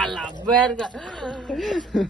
A la verga.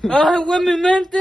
Ay, güey, mi mente.